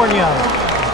California.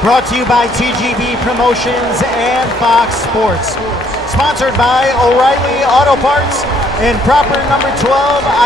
Brought to you by TGB Promotions and Fox Sports. Sponsored by O'Reilly Auto Parts and proper number 12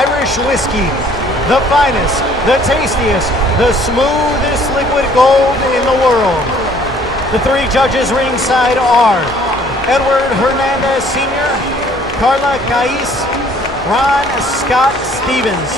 Irish whiskey. The finest, the tastiest, the smoothest liquid gold in the world. The three judges ringside are Edward Hernandez Sr., Carla Caiz, Ron Scott Stevens.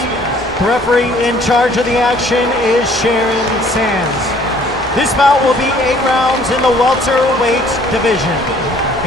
The referee in charge of the action is Sharon Sands. This bout will be eight rounds in the welterweight division.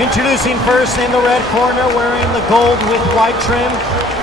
Introducing first in the red corner, wearing the gold with white trim,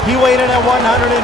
he weighed in at 146.2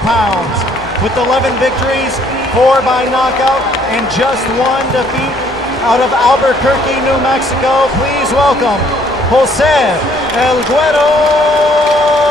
pounds. With 11 victories, four by knockout, and just one defeat out of Albuquerque, New Mexico, please welcome Jose El Güero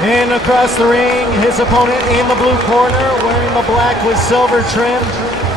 And across the ring, his opponent in the blue corner, wearing the black with silver trim.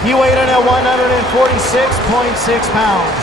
He weighed in at 146.6 pounds.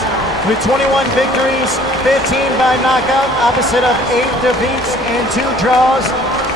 With 21 victories, 15 by knockout, opposite of 8 defeats and 2 draws.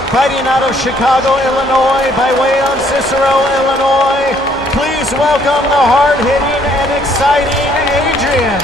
Fighting out of Chicago, Illinois, by way of Cicero, Illinois. Please welcome the hard-hitting and exciting Adrian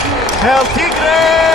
El Tigre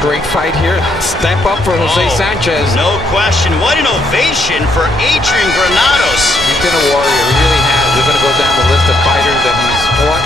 great fight here. Step up for Jose Oh, Sanchez. No question. What an ovation for Adrian Granados. He's been a warrior. He really has. We're going to go down the list of fighters that he's fought.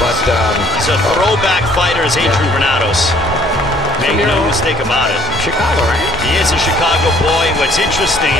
But um, He's a throwback fighter, is Adrian Granados. Make no mistake about it. Chicago, right? He is a Chicago boy. What's interesting,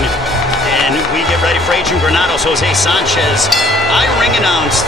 and we get ready for Adrian Granados, Jose Sanchez. I ring announced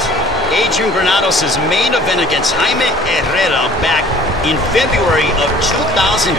Adrian Granados' main event against Jaime Herrera back in February of 2012.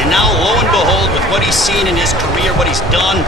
And now, lo and behold, with what he's seen in his career, what he's done,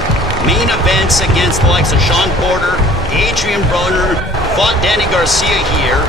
main events against the likes of Sean Porter, Adrian Broner, fought Danny Garcia here.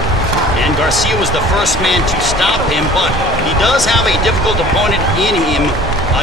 And Garcia was the first man to stop him, but he does have a difficult opponent in him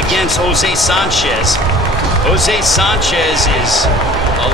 against Jose Sanchez. Jose Sanchez is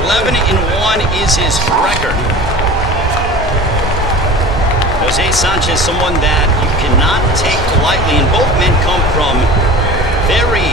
11 and 1 is his record. Jose Sanchez, someone that cannot take lightly, and both men come from very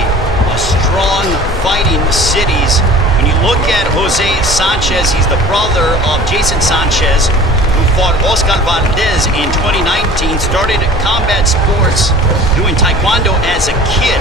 uh, strong fighting cities. When you look at Jose Sanchez, he's the brother of Jason Sanchez, who fought Oscar Valdez in 2019, started combat sports doing taekwondo as a kid.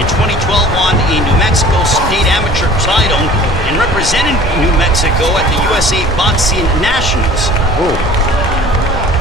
In 2012 won a New Mexico State Amateur title and represented New Mexico at the USA Boxing Nationals.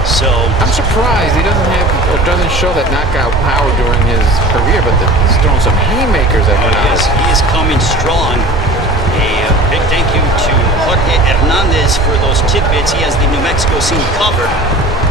So I'm surprised he doesn't have or doesn't show that knockout power during his career, but the, he's throwing some haymakers at Oh, he, is, he is coming strong. A big thank you to Jorge Hernandez for those tidbits. He has the New Mexico scene covered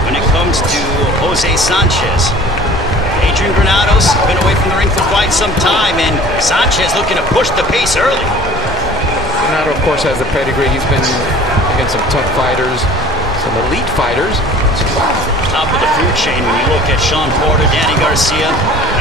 when it comes to Jose Sanchez. Adrian Granados has been away from the ring for quite some time, and Sanchez looking to push the pace early. Granado, of course, has the pedigree. He's been against some tough fighters, some elite fighters. Top of the food chain when you look at Sean Porter, Danny Garcia,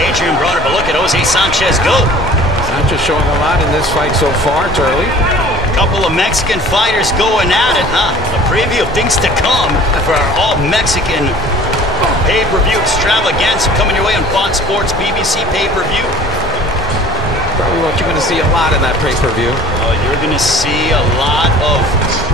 Adrian Broner, but look at Jose Sanchez go. Sanchez showing a lot in this fight so far. It's early. Couple of Mexican fighters going at it, huh? A preview of things to come for our all Mexican pay-per-view extravaganza coming your way on Fox Sports PBC pay-per-view. Probably what you're going to see a lot in that pay-per-view. You're gonna see a lot of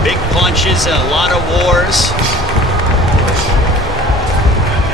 big punches and a lot of wars.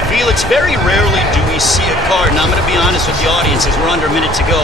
Felix, very rarely do we see a card, and I'm gonna be honest with the audience as we're under a minute to go,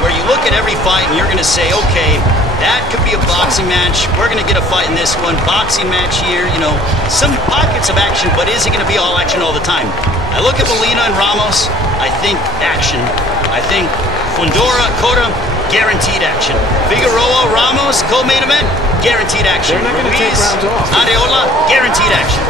where you look at every fight and you're gonna say, okay, that could be a boxing match. We're gonna get a fight in this one, boxing match here. You know, some pockets of action, but is it gonna be all action all the time? I look at Molina and Ramos. I think action. I think Fundora, Cota, guaranteed action. Figueroa, Ramos, co-main event, guaranteed action. They're not gonna take rounds off. Arreola, guaranteed action.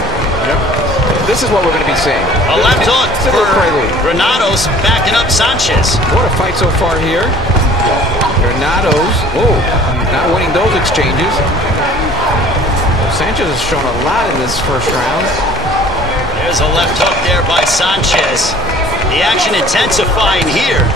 Yep. This is what we're going to be seeing. A left hook for. Granados backing up Sanchez. What a fight so far here. Granados, oh, not winning those exchanges. Sanchez has shown a lot in this first round. There's a left hook there by Sanchez. The action intensifying here.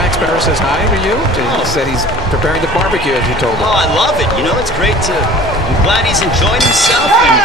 Max Barrow says hi to you. He Oh. said he's preparing the barbecue, as you told him. Oh, I love it. You know, it's great to. I'm glad he's enjoying himself, and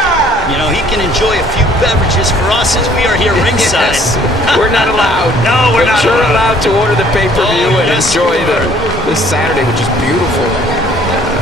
you know he can enjoy a few beverages for us as we are here ringside. Yes, we're not allowed. No, we're but not You're allowed. allowed to order the pay-per-view Oh, and yes, enjoy the this Saturday, which is beautiful.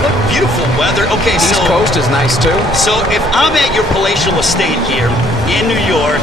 What beautiful weather. Okay, East so Coast is nice too. so if I'm at your palatial estate here in New York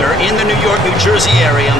or in the New York, New Jersey area,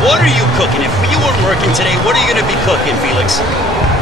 what are you cooking? If you weren't working today, what are you going to be cooking, Felix?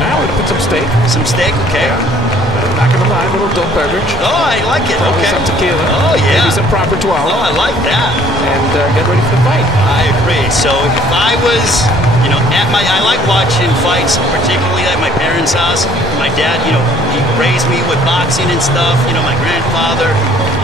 Now we're gonna put some steak. Some steak, okay? I'm not gonna lie, a little adult beverage. Oh, I like it. Probably Okay. some tequila. Oh yeah. Maybe some proper 12. Oh, I like that. And uh, get ready for the fight. I agree. So if I was, you know, at my, I like watching fights, particularly at my parents' house. My dad, you know, he raised me with boxing and stuff. You know, my grandfather,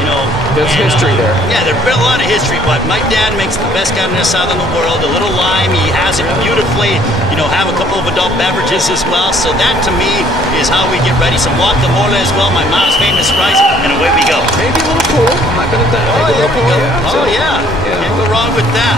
you know. There's and, history uh, there. Yeah, there's been a lot of history, but my dad makes the best carne asada in the world. A little lime, he has it beautifully. You know, have a couple of adult beverages as well. So that to me is how we get ready. Some guacamole as well. My mom's famous rice, and away we go. Maybe a little pool. I'm not gonna die. Oh, there little we pool, go. yeah. Oh So- yeah. yeah. Can't go wrong with that.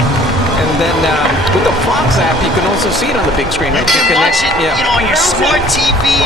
And then um, with the Fox app, you can also see it on the big screen. Right? You right? can connect- watch it, Yeah. you know, on your smart TV.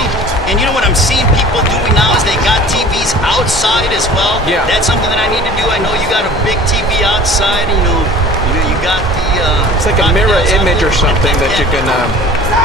And you know what I'm seeing people doing now is they got TVs outside as well. Yeah. That's something that I need to do. I know you got a big TV outside. You know, you know, you got the. Uh, It's like a mirror image or something that you can um,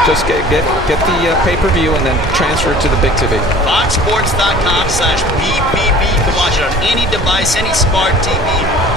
just get get get the uh, pay-per-view and then transfer it to the big TV. Foxsports.com slash PPV. You can watch it on any device, any smart TV.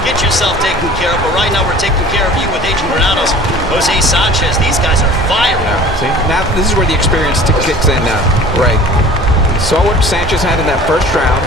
Get yourself taken care of. But right now, we're taking care of you with Adrian Granados, Jose Sanchez. These guys are fire. See, now this is where the experience kicks in now. Right. Saw what Sanchez had in that first round,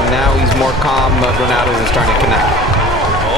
and now he's more calm. Uh, Granados is starting to connect.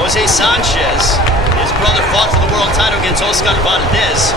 Jose Sanchez, his brother fought for the world title against Oscar Valdez.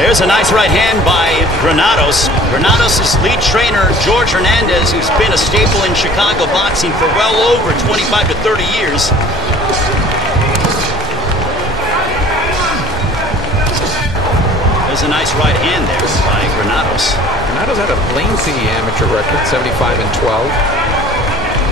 There's a nice right hand by Granados. Granados' lead trainer, George Hernandez, who's been a staple in Chicago boxing for well over 25 to 30 years. There's a nice right hand there by Granados. Granados had a lengthy amateur record, 75 and 12.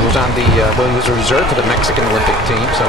He was on the uh, well, he was a reserve for the Mexican Olympic team, so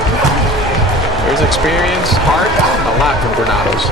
there's experience, heart, a lot from Granados.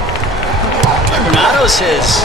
Granados is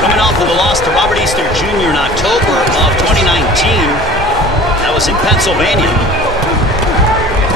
coming off of a loss to Robert Easter Jr. in October of 2019. That was in Pennsylvania.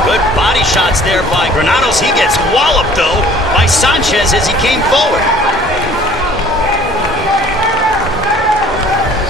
Good body shots there by Granados. He gets walloped though by Sanchez as he came forward.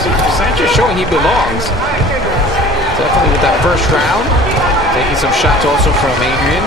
So Sanchez showing he belongs. Definitely with that first round. Taking some shots also from Adrian.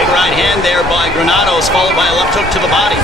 Big right hand there by Granados, followed by a left hook to the body.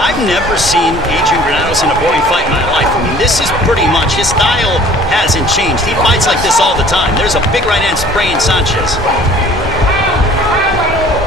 I've never seen Adrian Granados in a boring fight in my life. I mean, this is pretty much his style hasn't changed. He fights like this all the time. There's a big right hand spraying Sanchez.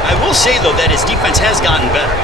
I will say though that his defense has gotten better.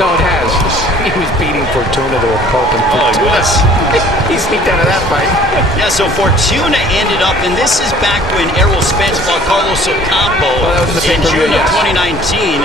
No, it has. He was beating Fortuna to a pulp. And Oh, he Fortuna- was. he sneaked out of that fight. Yeah, so Fortuna ended up, and this is back when Errol Spence fought Carlos Ocampo Well, that was the in pay-per-view, June of 2019,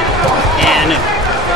and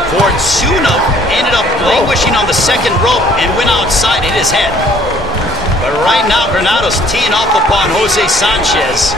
Fortuna ended up oh. languishing on the second rope and went outside, hit his head. But right now, Granados teeing off upon Jose Sanchez.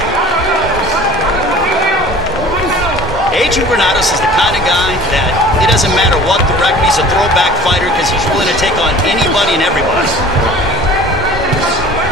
Adrian Granados is the kind of guy that it doesn't matter what the record, he's a throwback fighter because he's willing to take on anybody and everybody.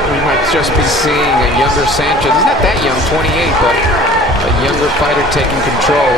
We might just be seeing a younger Sanchez. He's not that young, 28, but a younger fighter taking control.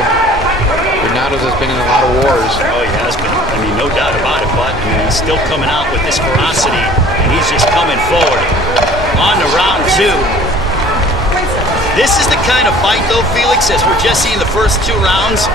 Granados has been in a lot of wars. Oh, he has been. I mean, no doubt about it. But I mean, he's still coming out with this ferocity, and he's just coming forward. On to round two. This is the kind of fight, though, Felix, as we're just seeing the first two rounds.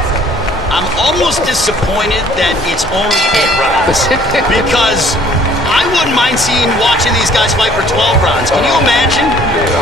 I'm almost disappointed that it's only eight rounds because I wouldn't mind seeing watching these guys fight for 12 rounds. Can you imagine?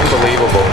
Unbelievable.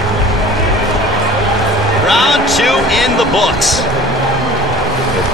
Round two in the books.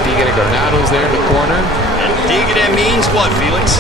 Tigre Granados there in the corner. And Tigre means what, Felix?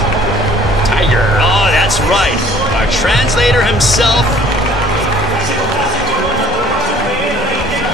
Tiger. Oh, that's right. Our translator himself.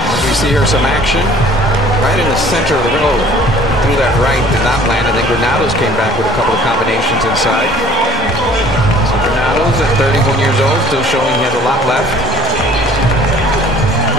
As we see here some action right in the center of the ring. Oh, threw that right, did not land, and then Granados came back with a couple of combinations inside. So Granados at 31 years old, still showing he has a lot left.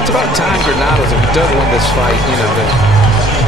It's about time Granados, if he does win this fight, you know, that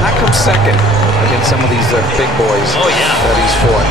not come second against some of these uh, big boys Oh, yeah. that he's fought.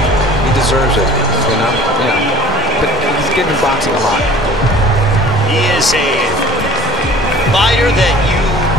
He deserves it, you know? Yeah. But he's getting boxing a lot. He is a fighter that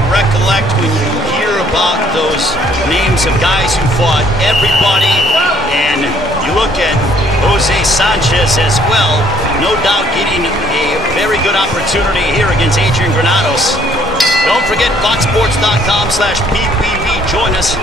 recollect when you hear about those names of guys who fought everybody, and you look at Jose Sanchez as well. No doubt getting a very good opportunity here against Adrian Granados. Don't forget foxsports.com slash PPV. Join us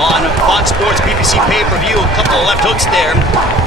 on Fox Sports PBC pay-per-view. A couple of left hooks there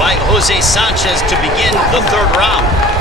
by Jose Sanchez to begin the third round.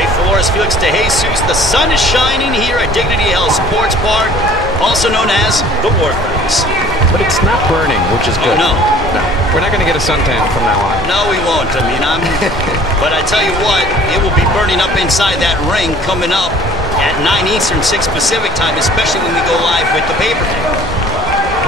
Ray Flores, Felix De Jesus. The sun is shining here at Dignity Health Sports Park, also known as the War Furnace. But it's not burning, which is good. Oh, no. No. We're not going to get a suntan from now on. No, we won't. I mean, I'm. but I tell you what, it will be burning up inside that ring coming up at 9 Eastern, 6 Pacific time, especially when we go live with the pay-per-view.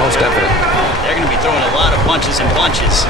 Most definitely. They're going to be throwing a lot of punches and bunches.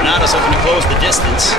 Granados looking to close the distance.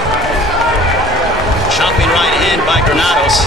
Chopping right hand by Granados.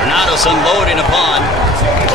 Granados unloading upon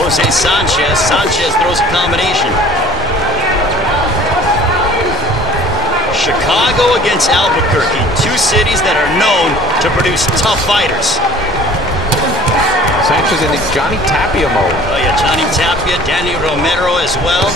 Jose Sanchez. Sanchez throws a combination. Chicago against Albuquerque, two cities that are known to produce tough fighters. Sanchez in the Johnny Tapia mode. Oh yeah, Johnny Tapia, Danny Romero as well.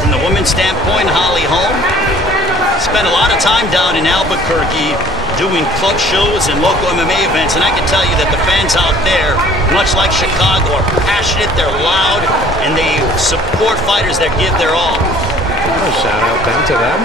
From the women's standpoint, Holly Holm. Spent a lot of time down in Albuquerque doing club shows and local MMA events, and I can tell you that the fans out there, much like Chicago, are passionate, they're loud, and they support fighters that give their all. Oh, shout out then to them.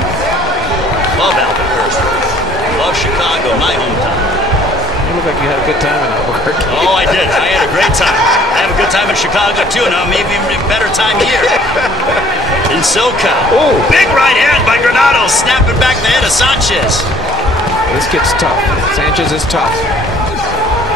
Love Albuquerque. Love Chicago, my hometown. You look like you had a good time in Albuquerque. Oh, I did. I had a great time. I have a good time in Chicago too. Now maybe a better time here in SoCal. Ooh. Big right hand by Granado, snapping back the head of Sanchez. This gets tough. Sanchez is tough.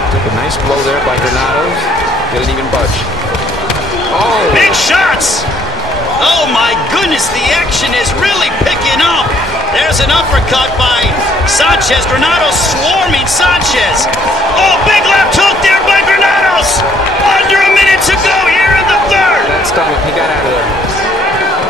Took a nice blow there by Granados. Didn't even budge. Oh! Big shots. Oh my goodness, the action is really picking up. There's an uppercut by Sanchez. Granados swarming Sanchez. Oh, big left hook there by Granados. Under a minute to go here in the third. That stung him. He got out of there.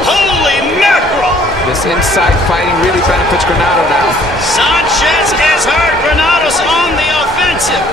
Holy mackerel. This inside fighting really benefits Granado now. Sanchez is hurt. Granados on the offensive.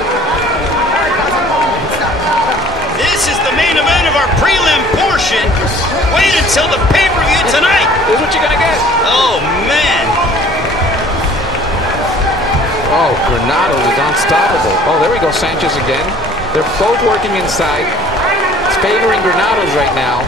Until the pay-per-view tonight. This is what you're gonna get. Oh man. Oh, Granados is unstoppable. Oh, there we go, Sanchez again. They're both working inside. It's favoring Granados right now.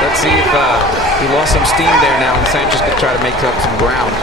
Let's see if uh, he lost some steam there now, and Sanchez could try to make up some ground.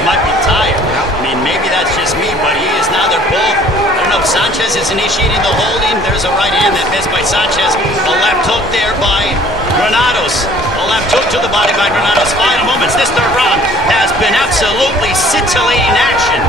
Might be tired. I mean, maybe that's just me, but he is now. They're both. I don't know if Sanchez is initiating the holding. There's a right hand that missed by Sanchez. A left hook there by Granados. A left hook to the body by Granados. Final moments. This third round has been absolutely scintillating action.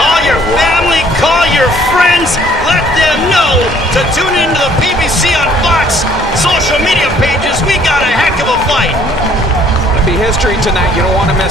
Call your family, call your friends, let them know to tune into the PBC on Fox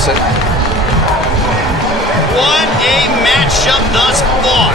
You don't want to miss it. What a matchup thus far.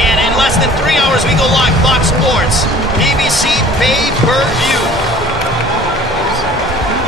And in less than three hours, we go live Fox Sports, PBC pay per view.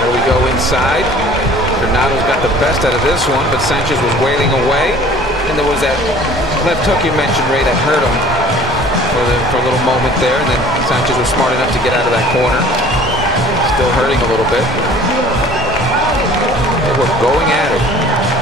There we go inside. Granados got the best out of this one, but Sanchez was wailing away. And there was that left hook you mentioned, Ray, that hurt him for, the, for a little moment there. And then Sanchez was smart enough to get out of that corner. Still hurting a little bit. They were going at it.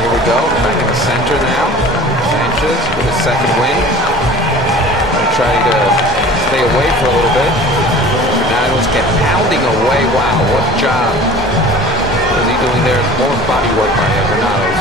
Here we go. Back in the center now. Sanchez with his second win. Gonna try to stay away for a little bit. Granados kept pounding away. Wow, what a job. What is he doing there? More body work by Granados.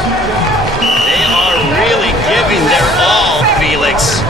They are really giving their all, Felix.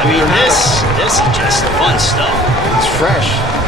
I mean, this this is just fun stuff. It's fresh.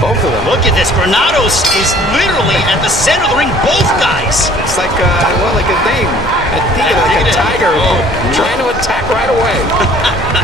Both of them. Look at this. Granados is literally at the center of the ring. Both guys. It's like, uh, well, like a thing. A like a tiger Oh. trying to attack right away.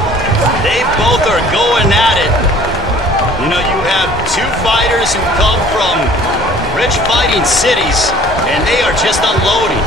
They both are going at it. You know, you have two fighters who come from rich fighting cities, and they are just unloading.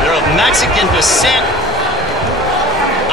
They're of Mexican descent.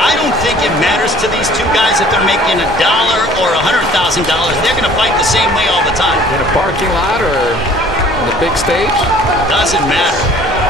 I don't think it matters to these two guys if they're making a dollar or a hundred thousand dollars. They're going to fight the same way all the time. In a parking lot or on the big stage? Doesn't matter.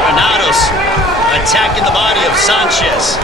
Granados attacking the body of Sanchez.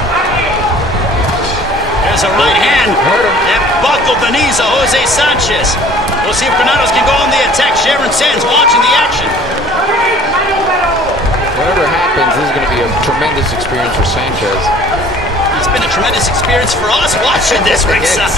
There's a right hand him. that buckled the knees of Jose Sanchez. We'll see if Granados can go on the attack. Sharon Sands watching the action. Whatever happens, this is going to be a tremendous experience for Sanchez. It's been a tremendous experience for us watching this ringside.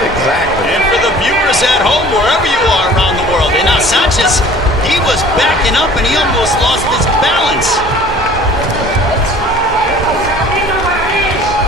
Exactly. And for the viewers at home, wherever you are around the world. And now Sanchez, he was backing up and he almost lost his balance.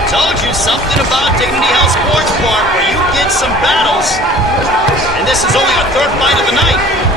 Told you something about Dignity Health Sports Park where you get some battles. And this is only our third fight of the night.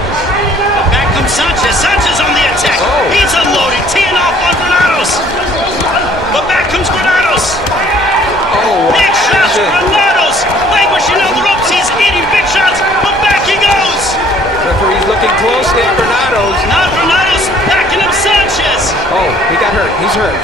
He's hurt.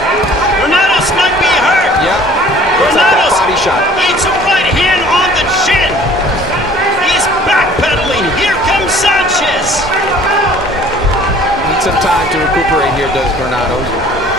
Granados might be hurt. Yep. Looks like that Granados body shot. eats a right hand on the chin. He's backpedaling. Here comes Sanchez. Needs some time to recuperate here, does Granados.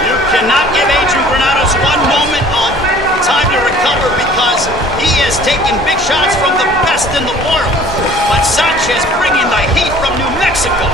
You cannot give Adrian Granados one moment of time to recover because he has taken big shots from the best in the world. But Sanchez bringing the heat from New Mexico.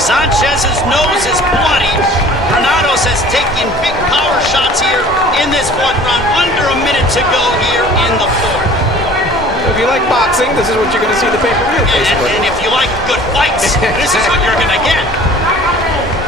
Sanchez's nose is bloody. Granados has taken big power shots here in this fourth round. Under a minute to go here in the fourth. If you like boxing, this is what you're going to see in the pay-per-view, And, basically. and if you like good fights, this is what you're going to get.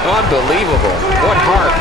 Unbelievable. What heart.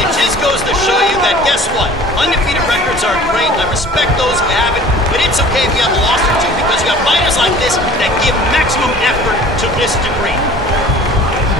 It just goes to show you that guess what? Undefeated records are great. I respect those who have it, but it's okay if you have a loss or two because you have fighters like this that give maximum effort to this degree.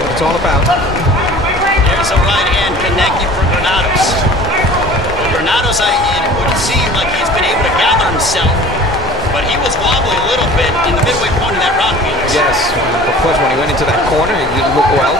What it's all about. There's a right hand connecting for Granados. Granados, I, it would seem like he's been able to gather himself, but he was wobbly a little bit in the midway point of that round. Yes. Of course, when he went into that corner, he didn't look well.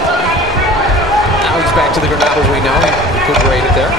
Now he's back to the Granados we know. He recuperated there.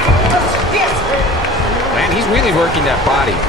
Man, he's really working that body.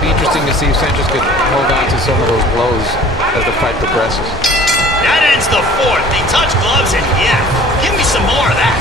Be interesting to see if Sanchez could hold on to some of those blows as the fight progresses. That ends the fourth. They touch gloves, and yeah, give me some more of that.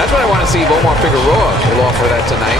That's what I want to see if Omar Figueroa will offer that tonight.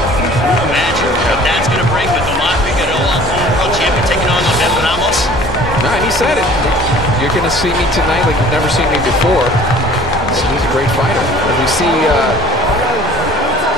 Imagine what that's going to bring with Omar Figueroa, world champion, taking on Abel Ramos. No, and he said it. You're going to see me tonight like you've never seen me before. He's a great fighter. And we see uh,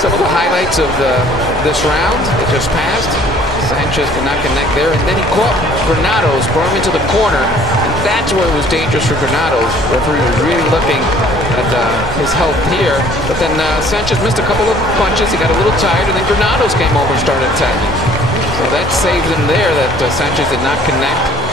some of the highlights of the, this round that just passed. Sanchez did not connect there, and then he caught Granados, brought him into the corner, that's where it was dangerous for Granados. Referee was really looking at uh, his health here, but then uh, Sanchez missed a couple of punches. He got a little tired, and then Granados came over and started attacking. So that saved him there. That uh, Sanchez did not connect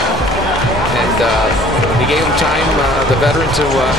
and uh, he gave him time, uh, the veteran, to uh,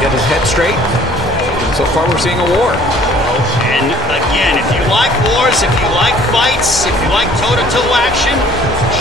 get his head straight. And so far, we're seeing a war. Again, if you like wars, if you like fights, if you like toe-to-toe action,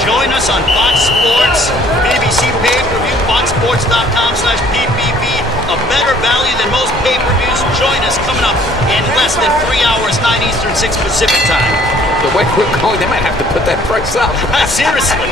join us on Fox Sports, PBC pay-per-view, foxsports.com slash PPV. A better value than most pay-per-views. Join us coming up in less than three hours, 9 Eastern, 6 Pacific time. The way we're going, they might have to put that price up. Seriously.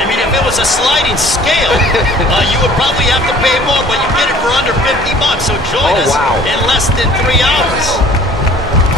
I mean, if it was a sliding scale, uh, you would probably have to pay more, but you get it for under 50 bucks. So join Oh, us wow. in less than three hours.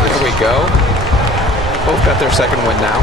There we go. Both got their second win now.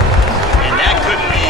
And that could be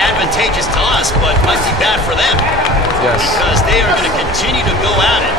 advantageous to us, but might be bad for them Yes. because they are going to continue to go at it.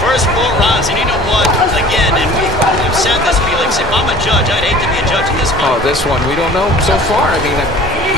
First four rounds, and you know what? Again, and we, we've said this, Felix. If I'm a judge, I'd hate to be a judge in this Oh, fight. this one, we don't know so far. I mean,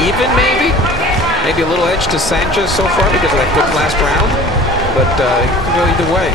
even maybe. Maybe a little edge to Sanchez so far because of that good last round. But uh, it can go either way.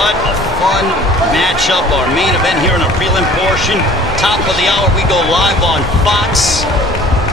What a fun matchup. Our main event here in our prelim portion. Top of the hour, we go live on Fox.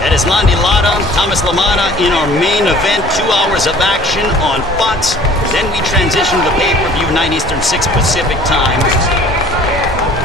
That is Landy Lada, Thomas LaManna in our main event. Two hours of action on Fox. Then we transition to the pay-per-view, 9 Eastern, 6 Pacific time.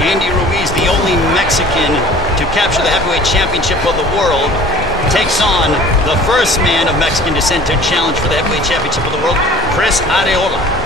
Andy Ruiz, the only Mexican to capture the heavyweight championship of the world, takes on the first man of Mexican descent to challenge for the heavyweight championship of the world, Chris Arreola.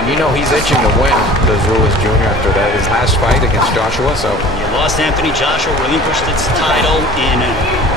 And you know he's itching to win, does Ruiz Jr. after that, his last fight against Joshua, so. You lost Anthony Joshua, relinquished its title in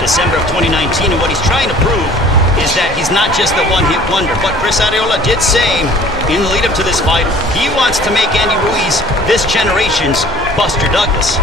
December of 2019, and what he's trying to prove is that he's not just a one-hit wonder. But Chris Arreola did say in the lead-up to this fight, he wants to make Andy Ruiz this generation's Buster Douglas.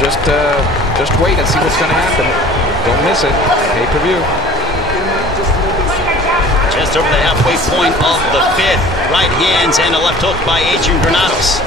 Just, uh, just wait and see what's going to happen. Don't miss it. Pay-per-view. Just over the halfway point of the fifth. Right hands and a left hook by Adrian Granados.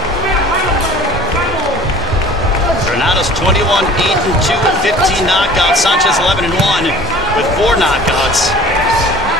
Granados 21, 8 and 2 with 15 knockouts. Sanchez 11 and 1 with four knockouts.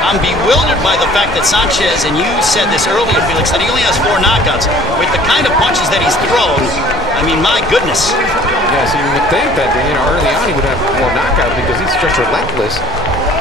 I'm bewildered by the fact that Sanchez, and you said this earlier, Felix, that he only has four knockouts. With the kind of punches that he's thrown, I mean, my goodness. Yeah, so you would think that, you know, early on he would have more knockouts because he's just relentless.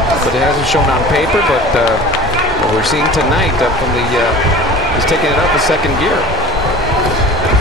But it hasn't shown on paper, but uh, what we're seeing tonight uh, from the, uh, he's taking it up a second gear.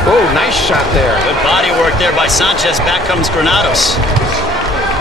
Oh, nice shot there. Good body work there by Sanchez. Back comes Granados.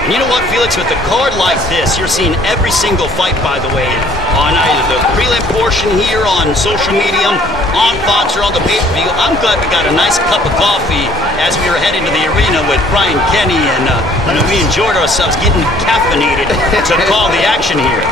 And you know what, Felix, with a card like this, you're seeing every single fight, by the way, on either the prelim portion here on social media, on Fox, or on the pay-per-view. I'm glad we got a nice cup of coffee as we were heading to the arena with Brian Kenny, and uh, you know, we enjoyed ourselves getting caffeinated to call the action here.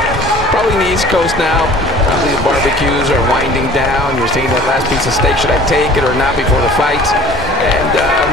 Probably the East Coast now. Probably the barbecues are winding down. You're seeing that last piece of steak. Should I take it or not before the fight? And um,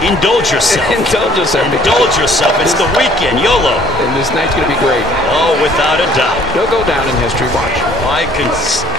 Indulge yourself. indulge yourself. Indulge yourself. It's the weekend. YOLO. And this night's going to be great. Oh, without a doubt. He'll go down in history. Watch. I can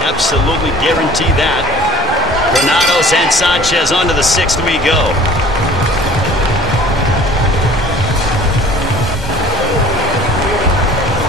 absolutely guarantee that. Granados and Sanchez onto the sixth we go.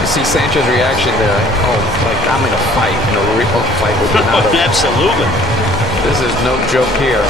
You see Sanchez's reaction there. Oh, like I'm in a fight, in a real fight with Renato. absolutely. this is no joke here.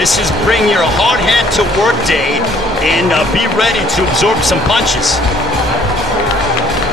This is bring your hard hat to work day and uh, be ready to absorb some punches.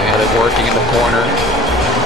Yeah, they're working in the corner,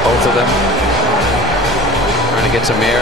both of them. Trying to get some air,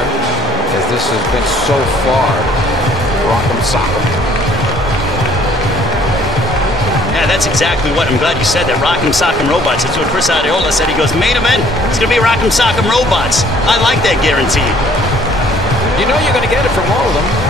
as this has been so far. Rock'em sock'em. Yeah, that's exactly what. I'm glad you said that. Rock'em Sock'em Robots. That's what Chris Arreola said. He goes, main event, it's going to be Rock'em Sock'em Robots. I like that guarantee. You know you're going to get it from all of them.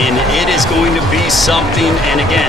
Mean, it is going to be something, and again,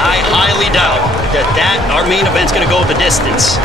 I highly doubt that that our main event's going to go the distance.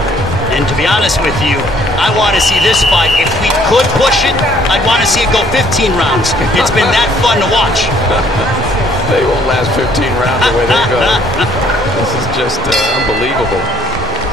And to be honest with you, I want to see this fight. If we could push it, I'd want to see it go 15 rounds. It's been that fun to watch. They won't last 15 rounds the way they go. this is just uh, unbelievable.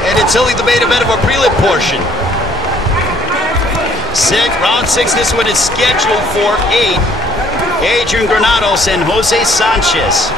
And it's only the main event of our prelim portion. Six, round six, this one is scheduled for eight. Adrian Granados and Jose Sanchez.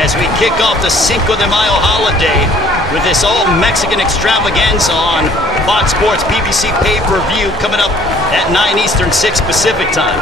As we kick off the Cinco de Mayo holiday with this all Mexican extravaganza on Fox Sports PBC pay-per-view coming up at 9 Eastern, 6 Pacific time.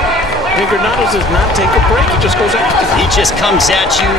And Granados does not take a break. He just goes after you. He just comes at you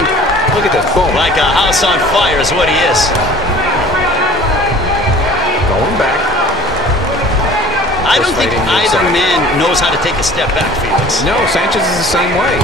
Look at this. Like a house on fire is what he is. Going back. I don't think either inside. man knows how to take a step back, Felix. No, Sanchez is the same way.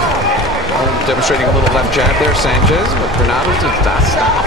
Demonstrating a little left jab there, Sanchez, but Granados does not stop.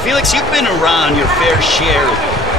Felix, you've been around your fair share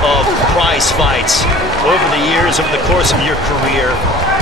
of prize fights over the years, over the course of your career.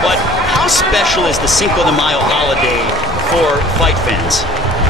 But how special is the Cinco de Mayo holiday for fight fans?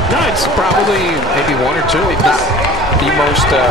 No, it's probably maybe one or two, if not the most uh,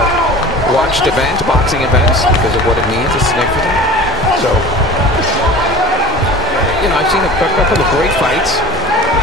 watched event, boxing events, because of what it means. It's significant. So, you know, I've seen a, couple of great fights,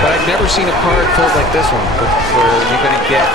but I've never seen a card full like this one, where- where you're going to get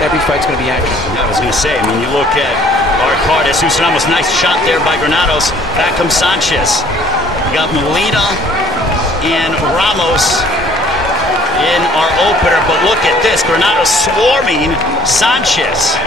every fight's going to be action. I was going to say, I mean, you look at our card, Jesus Ramos, nice shot there by Granados. Back comes Sanchez. You got Molina and Ramos in our opener, but look at this. Granados swarming Sanchez.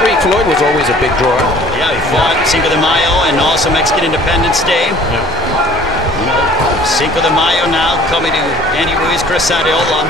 Floyd was always a big draw. Yeah, he fought Cinco de Mayo and also Mexican Independence Day. Yeah. Cinco de Mayo now coming to Andy Ruiz, Chris Arreola.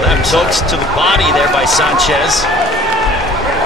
Left hooks to the body there by Sanchez.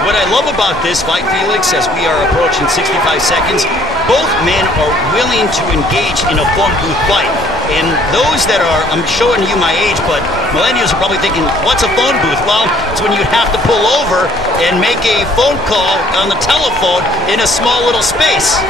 what I love about this fight, Felix, as we are approaching 65 seconds, both men are willing to engage in a booth fight. And those that are, I'm showing you my age, but millennials are probably thinking, what's a phone booth? Well, it's when you have to pull over and make a phone call on the telephone in a small little space.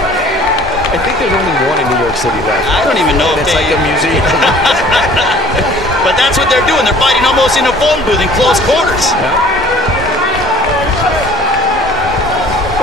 I think there's only one in New York City left. I don't even know and if it's they... like a museum. but that's what they're doing. They're fighting almost in a phone booth in close quarters. Yeah.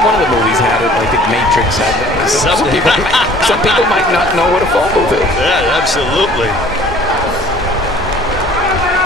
One of the movies had it, like The Matrix had it. Some Some, people, some people might not know what a phone booth is. Yeah, absolutely.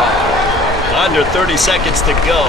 Uh, Under 30 seconds to go.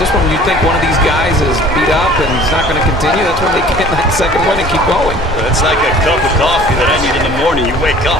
Just when you think one of these guys is beat up and is not going to continue, that's when they get that second win and keep going. It's like a cup of coffee that I need in the morning. You wake up.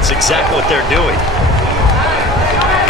It's exactly what they're doing.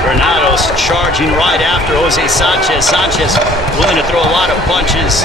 Granados charging right after Jose Sanchez. Sanchez willing to throw a lot of punches.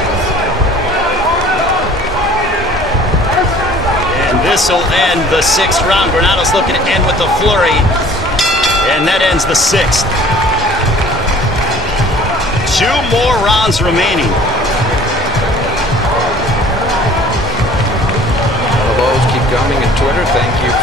And this will end the sixth round. Granados looking to end with a flurry. And that ends the sixth. Two more rounds remaining.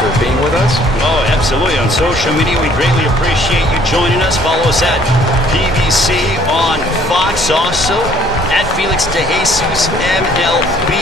For being with us. Oh, absolutely. On social media, we greatly appreciate you joining us. Follow us at PBC on Fox. Also at Felix DeJesus MLB.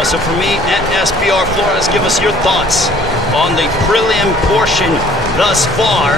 Also for me at SBR Flores. Give us your thoughts on the prelim portion thus far.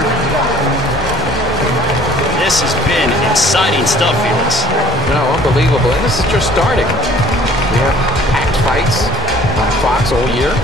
This has been exciting stuff, Felix. No, unbelievable. And this is just starting. We have packed fights on Fox all year.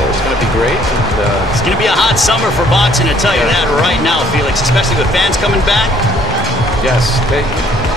So it's going to be great. And, uh, It's going to be a hot summer for boxing, I tell you that right now, Felix, especially with fans coming back. yes, they,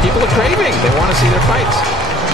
people are craving. They want to see their fights,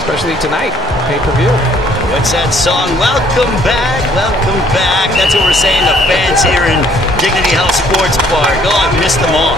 especially tonight, pay-per-view. What's that song? Welcome back, welcome back. That's what we're saying to fans here in Dignity Health Sports Park. Oh, I've missed them all.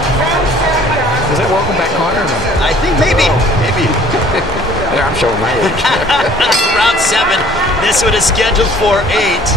Is that Welcome Back, Connor? I think maybe, maybe. Yeah, I'm showing my age. Round seven. This one is scheduled for eight.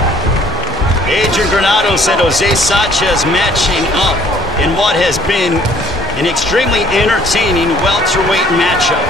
Adrian Granados and Jose Sanchez matching up in what has been an extremely entertaining welterweight matchup.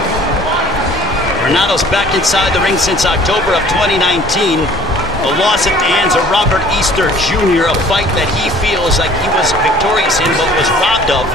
Granados back inside the ring since October of 2019. A loss at the hands of Robert Easter Jr., a fight that he feels like he was victorious in but was robbed of.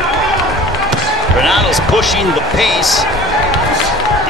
Granados pushing the pace.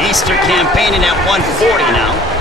Easter campaigning at 140 now.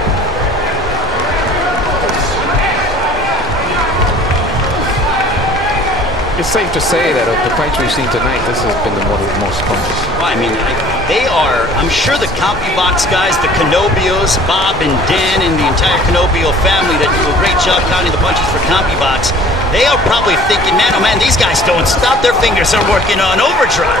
It's safe to say that of the fights we've seen tonight, this has been the one with the most punches. Well, I mean, I, they are, I'm sure the CompuBox guys, the Canobbios, Bob and Dan, and the entire Canobbio family that do a great job counting the punches for CompuBox, they are probably thinking, man, oh man, these guys don't stop. Their fingers are working on overdrive.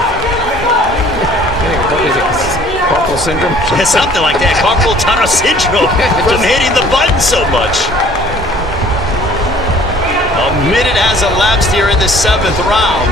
Carpal syndrome? Something like that. Carpal tunnel syndrome from hitting the button so much. A minute has elapsed here in the seventh round.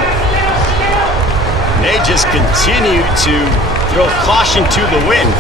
They just continue to throw caution to the wind.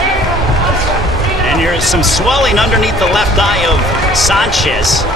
And there's some swelling underneath the left eye of Sanchez.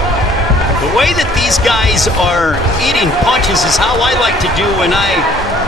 The way that these guys are eating punches is how I like to do when I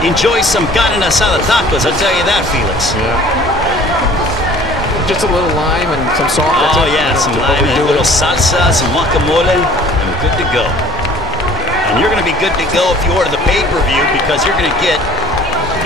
enjoy some carne asada tacos. I'll tell you that, Felix. Yeah. Just a little lime and some salt. Oh yeah, some lime, and a little salsa, some guacamole. I'm good to go. And you're going to be good to go if you order the pay-per-view because you're going to get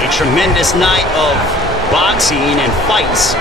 a tremendous night of boxing and fights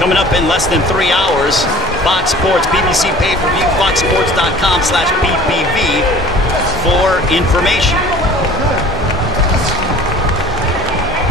coming up in less than three hours. Fox Sports, PBC pay-per-view, foxsports.com slash PPV for information.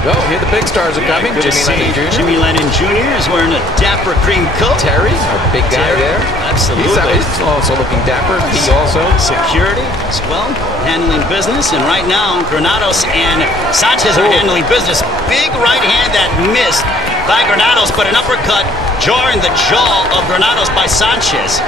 Oh, here the big stars are coming. To Jimmy Lennon Jr. Jimmy Lennon Jr. is wearing a dapper green coat. Terry, our big guy Terry, there. absolutely. He's, he's also looking dapper. He also. security as well, handling business. And right now, Granados and Sanchez are Oh. handling business. Big right hand that missed by Granados, but an uppercut jarring the jaw of Granados by Sanchez.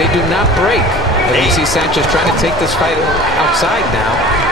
They do not break. And you see Sanchez trying to take this fight outside now.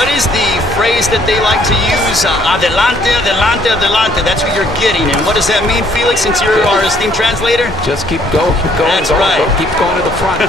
What is the phrase that they like to use? Uh, adelante, adelante, adelante. That's what you're getting. And what does that mean, Felix, since you're our esteemed translator? Just keep going, keep going, That's going, right. go- keep going to the front.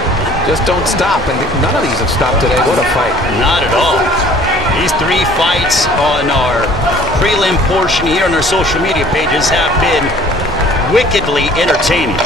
Just don't stop. And none of these have stopped today. What a fight. Not at all. These three fights on our prelim portion here on our social media pages have been wickedly entertaining.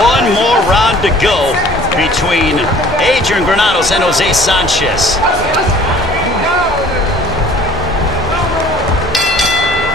One more round to go between Adrian Granados and Jose Sanchez.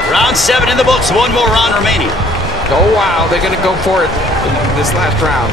Round seven in the books, one more round remaining. Oh, wow. They're going to go for it in this last round.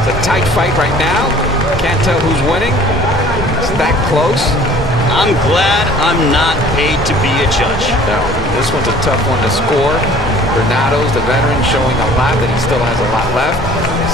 It's a tight fight right now. Can't tell who's winning. It's that close. I'm glad I'm not paid to be a judge. No, this one's a tough one to score. Granados, the veteran, showing a lot that he still has a lot left.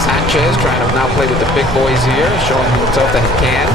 Sanchez trying to now play with the big boys here, showing himself that he can.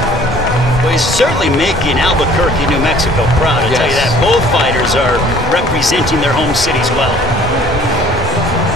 Well, he's certainly making Albuquerque, New Mexico proud. I'll tell you that. Both fighters are representing their home cities well.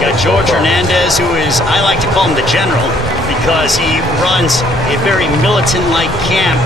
Got George Hernandez, who is, I like to call him the general, because he runs a very militant-like camp.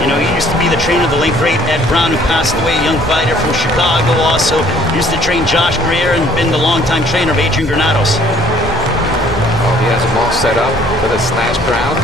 You know, he used to be the trainer of the late great Ed Brown, who passed away, a young fighter from Chicago. Also used to train Josh Greer and been the longtime trainer of Adrian Granados. Oh, he has them all set up for the last round.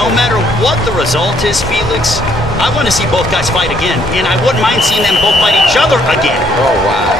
No matter what the result is, Felix, I want to see both guys fight again, and I wouldn't mind seeing them both fight each other again. Oh, wow.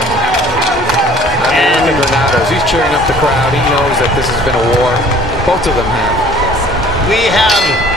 I And- Granados. He's cheering up the crowd. He knows that this has been a war. Both of them have. We have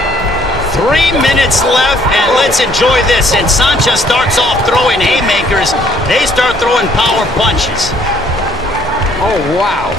three minutes left, and let's enjoy this. And Sanchez starts off throwing haymakers. They start throwing power punches. Oh, wow.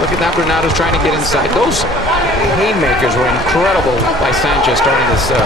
Look at that, Granados trying to get inside. Those haymakers were incredible by Sanchez starting this uh,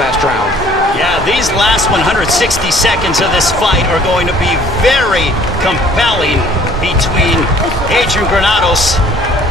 last round. Yeah, these last 160 seconds of this fight are going to be very compelling between Adrian Granados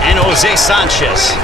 and Jose Sanchez.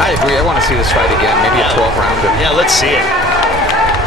I agree. I want to see this fight again. Maybe a 12 rounder. Yeah, let's see it.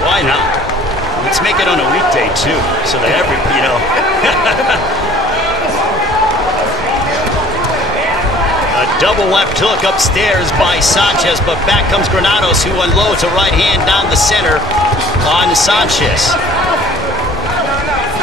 Why not? Let's make it on a weekday too, so that every you know. a double left hook upstairs by Sanchez, but back comes Granados, who unloads a right hand down the center on Sanchez.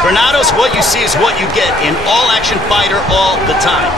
Granados, what you see is what you get in all action fighter all the time.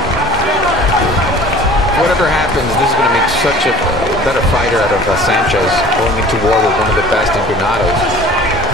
Whatever happens, this is going to make such a better fighter out of uh, Sanchez going into war with one of the best in Granados.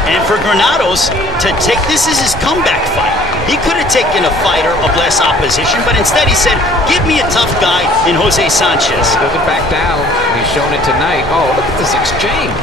And for Granados to take this is his comeback fight. He could have taken a fighter of less opposition, but instead he said, "Give me a tough guy in Jose Sanchez." He doesn't back down. He's shown it tonight. Oh, look at this exchange.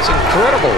It's incredible.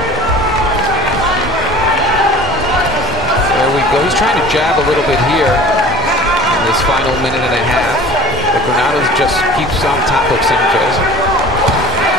There we go. He's trying to jab a little bit here in this final minute and a half. But Granados just keeps on top of Sanchez.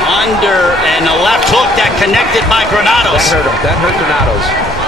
Under and a left hook that connected by Granados. That hurt him. That hurt Granados.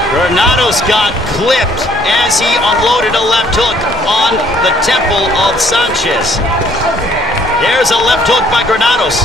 Granados got clipped as he unloaded a left hook on the temple of Sanchez. There's a left hook by Granados.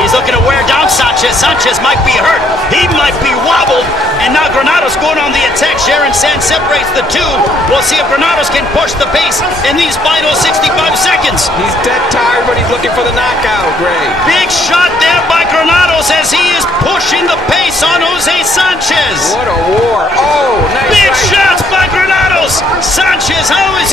He's looking to wear down Sanchez. Sanchez might be hurt. He might be wobbled. And now Granados going on the attack. Sharon Sand separates the two. We'll see if Granados can push the pace in these final 65 seconds. He's dead tired, but he's looking for the knockout, Gray. Big shot there by Granados as he is pushing the pace on Jose Sanchez. What a war. Oh, nice Big right. shots by Granados. Sanchez, how is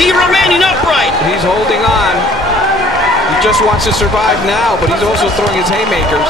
he remaining upright? He's holding on. Just wants to survive now, but he's also throwing his haymakers.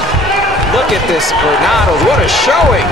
Look at this Granados. What a showing.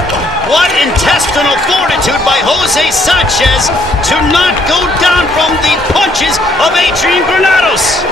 What intestinal fortitude by Jose Sanchez to not go down from the punches of Adrian Granados.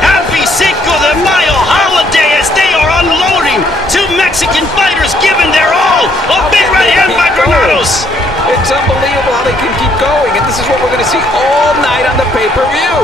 Happy Cinco de Mayo holiday as they are unloading two Mexican fighters giving their all. A big right hand by Granados. It's unbelievable how they can keep going, and this is what we're going to see all night on the pay-per-view.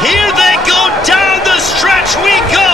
Here they go down the stretch we go.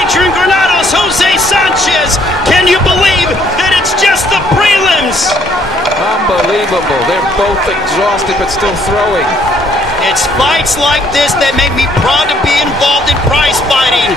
Adrian Granados, Jose Sanchez. Can you believe that it's just the prelims? Unbelievable. They're both exhausted, but still throwing. It's fights like this that make me proud to be involved in prize fighting.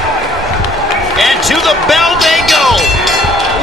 And to the bell they go.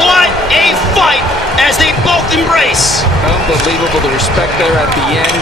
What a fight as they both embrace. Unbelievable. The respect there at the end.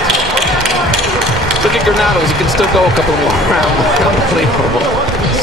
Look at Granados. He can still go a couple more rounds. Unbelievable.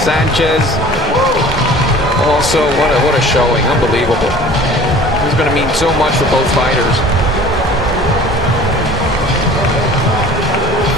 Sanchez. Also, what a, what a showing. Unbelievable. This is going to mean so much for both fighters.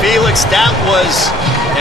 Felix, that was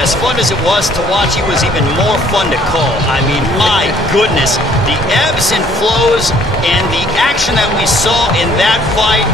as fun as it was to watch. He was even more fun to call. I mean, my goodness, the ebbs and flows and the action that we saw in that fight.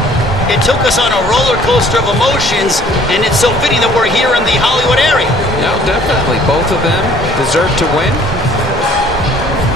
It took us on a roller coaster of emotions, and it's so fitting that we're here in the Hollywood area. Yeah, definitely. Both of them deserve to win.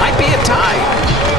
Might be a tie.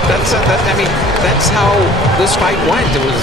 That's uh, that, I mean, that's how this fight went. It was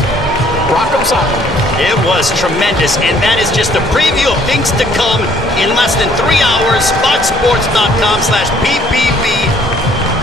Rock'em Sock'em. It was tremendous, and that is just a preview of things to come in less than three hours. FoxSports.com slash PPV.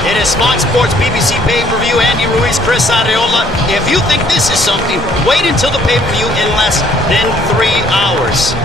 It is Fox Sports PBC pay-per-view. Andy Ruiz, Chris Arreola. If you think this is something, wait until the pay-per-view in less than three hours.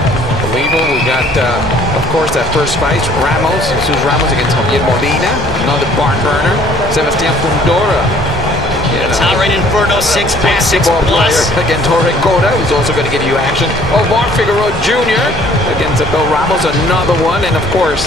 Unbelievable. We got, uh, of course, that first fight, Ramos, Jesus Ramos against Javier Molina, another barn burner, Sebastian Fundora. You know, Towering Inferno, six foot six basketball plus. player against Jorge Cota, who's also going to give you action. Omar Figueroa Jr. against Abel Ramos, another one. And, of course,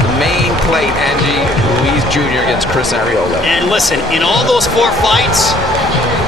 the main plate, Andy Ruiz Jr. against Chris Arreola. And listen, in all those four fights,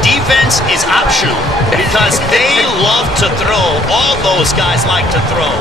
defense is optional because they love to throw. All those guys like to throw.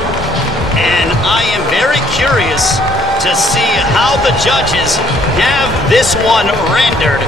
And I am very curious to see how the judges have this one rendered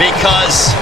because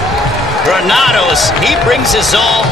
Granados, he brings his all.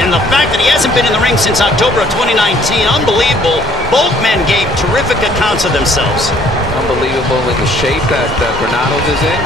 And the fact that he hasn't been in the ring since October of 2019, unbelievable. Both men gave terrific accounts of themselves. Unbelievable in the shape that uh, Granados is in.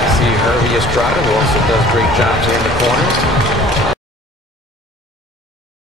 You see Hervey Estrada, who also does great jobs in the corners.